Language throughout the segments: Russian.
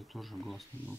Я тоже глаз не был.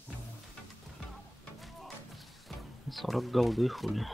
40 голды хули.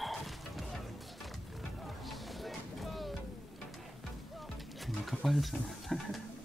Не копается?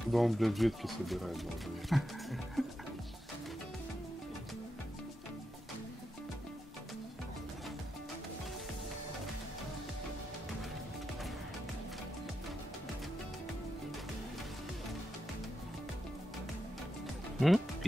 Да он, блядь, ветки собирает.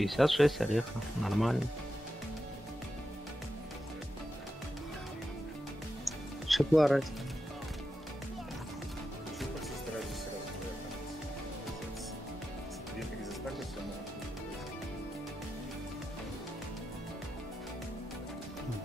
56 ореха, нормально. Шипла ради.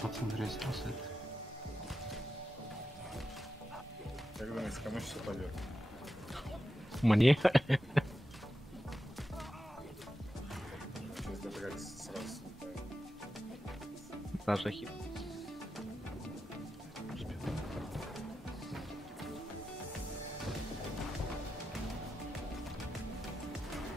Посмотреть рассвет. Мне?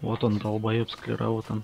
Вот он, долбоеб склера, вот он.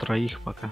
Троих пока.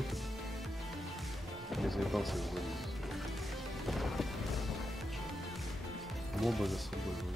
Давайте. Я заебался звонить. Моба за собой. возьму.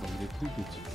Там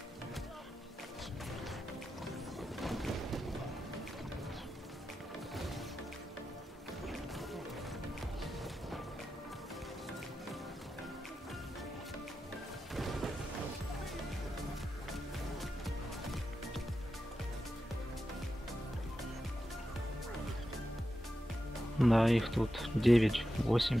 Да, их тут 9, 8.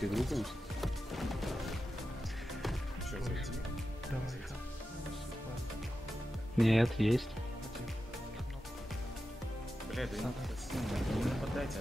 Перегруппимся? Чё, зайти? Нет, есть. Бля, да не нападайте,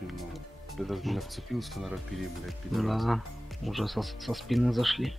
очень много. Я даже меня вцепился на рапире, блядь, пидорас. Да, уже со, со спины зашли.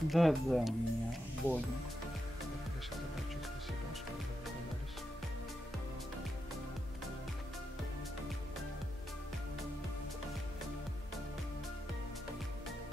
Да, да, у меня боги. Я сейчас обращусь на себя, чтобы вы догадались.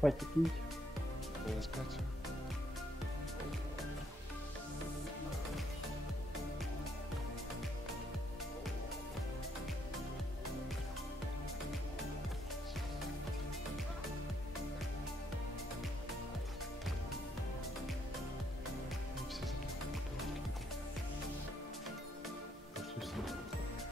Пати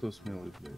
Кто смелый, блядь?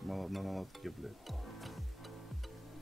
Мало, на молотке, блядь.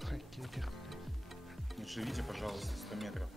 Хакер, блядь. Не живите, пожалуйста, 100 метров.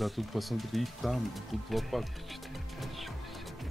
Да, тут посмотри, их там, тут лопат. 4, 5, 6, 7.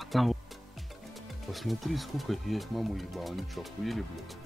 Одного. Посмотри, сколько я их маму ебал, они чё, охуели, блядь?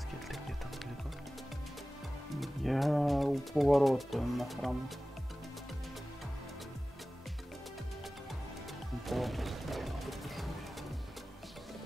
Скель, ты где там далеко? Я у поворота на храм.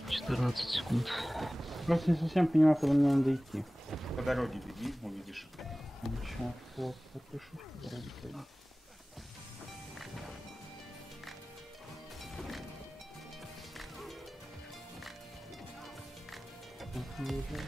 14 секунд. Просто не совсем понимаю, куда мне надо идти. По дороге беги, увидишь. Ничего, вот, вроде бы. Тут не уезжаю.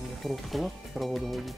Вокруг палатки проводу водить.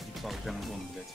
Загибал гандон, блядь.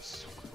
Сука.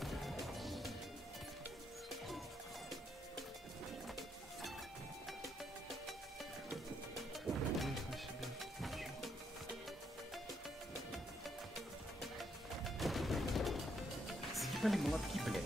Заебали молотки, блядь.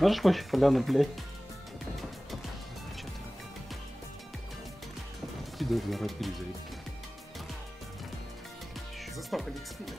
Можешь больше поляны, блядь? Рапире заебал. Застопали их спины.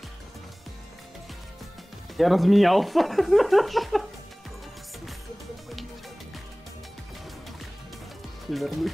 Я разменялся. Вернусь.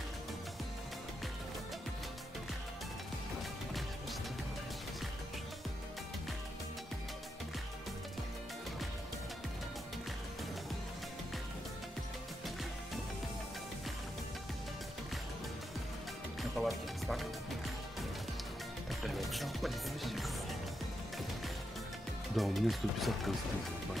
Да, у меня 150 косты заебали.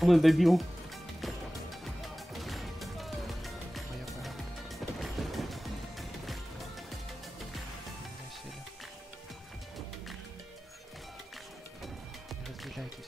Он и добил.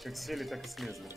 Как сели, так и слезли,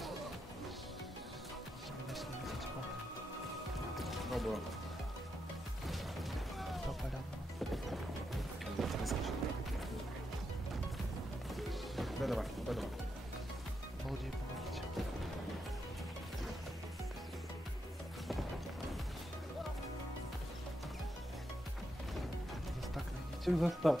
За стак найдите. Ты застав.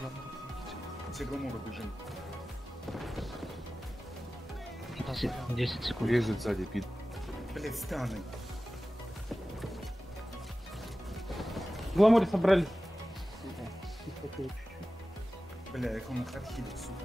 Главное, вы помогите. все гламуры бежим. 10, 10 секунд. Резать сзади, пид. Блять, станы. В гламуре собрались. Бля, их он отхилит, сука.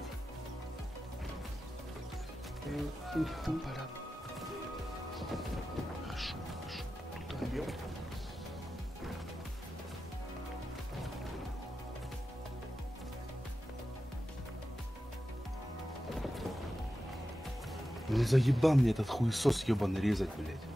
Ну заеба мне этот хуесос ебаный резать, блядь.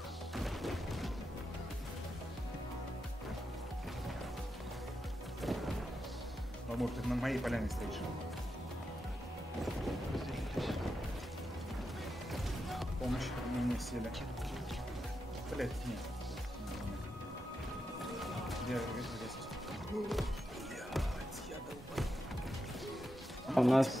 А у нас,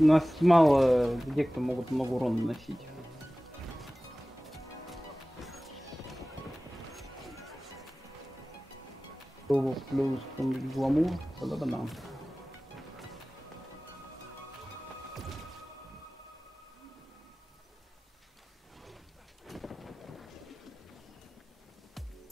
у нас мало где кто могут много урона наносить. Плюс какой-нибудь гламур, тогда да.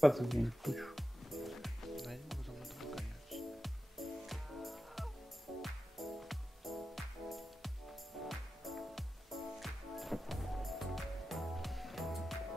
Пацан где-нибудь кучу.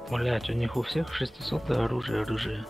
Блять, у них у всех 600 оружие, оружие.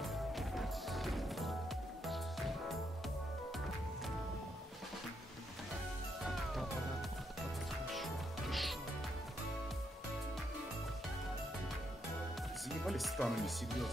Заебались станами, серьезно.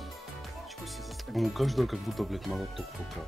Чего себе Он у каждого как будто, блядь, молоток в руках.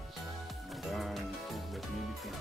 Да, никто, блядь, не летит.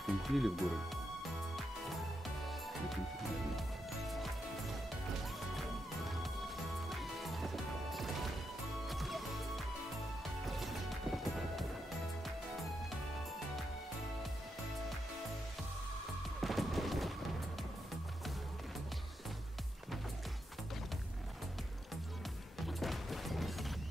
На кемпе или в городе?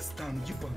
Стану, ебан.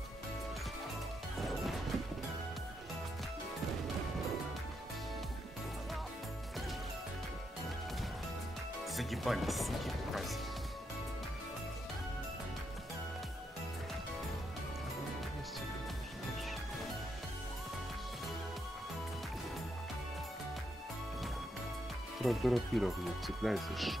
Трапиров, блядь, цепляйся. Хорошо,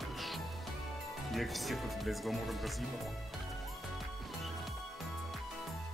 хорошо. Я их всех, блядь, с гламуром разъебал.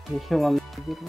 Я хила не беру.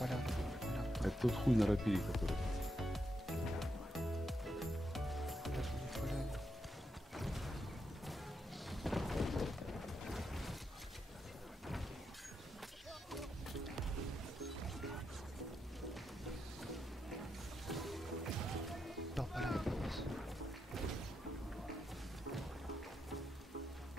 Поляна. Это тот хуй на рапире, который.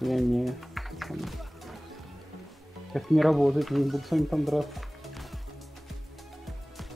Я не... Так не работает, не буду с вами там драться.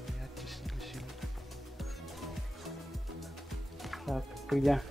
Меня оттеснили сильно. Так, ты где?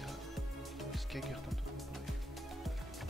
Я с тут был.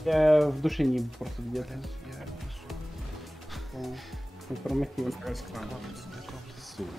Я в душе не просто где-то. Я. Информативно. Сука.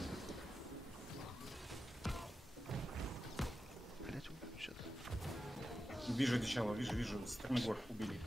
Вижу дичало, вижу, вижу. С стороны гор убили.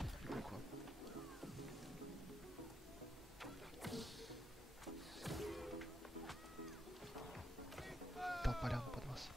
Дал поляну под вас.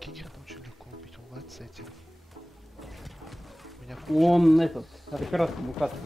Кигера там очень легко убить, он лает с этим. Меня. Он этот, оператор там?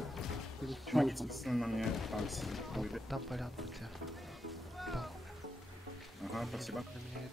Помогите на мне там сидит. Дам, полянку тебе. Дал. Ага, спасибо. Меня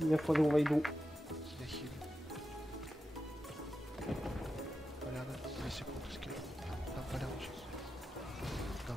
идут опять. Я входил войду. Я хилю. Поляна, 2 секунды скину. Дам поляну сейчас. Дал.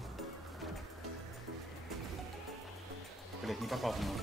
Блять, не попал в него.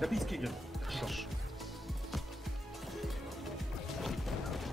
Добить Кигер. Хорошо.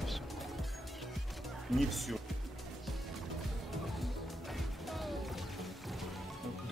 Все. Не все.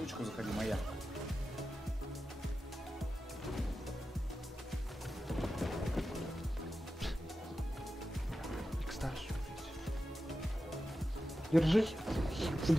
Дочку заходи, моя. Держи.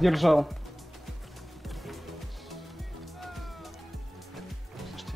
Держал. Слушайте,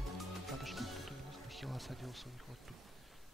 надо, чтобы кто-то из нас на хила садился, у них вот туп,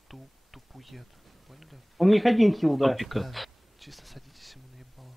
туп, тупует. Поняли? У них один хил, да. Да. Чисто садитесь ему наебало.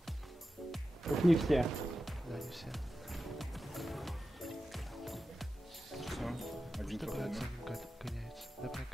Тут не все.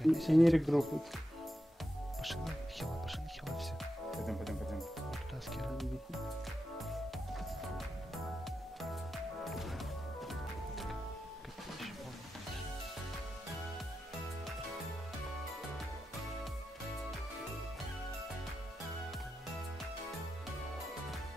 Они регруппы. Пошли хила, пошли хила все. Пойдем, пойдем, пойдем. Туда вон.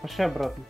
Пошли обратно.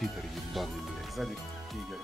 Питер ебаный, блядь. Сзади кегер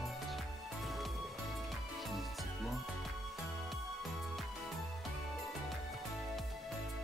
полностью. Не зацепил.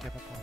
Я попал.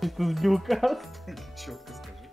Это сбил каст. Четко скажи.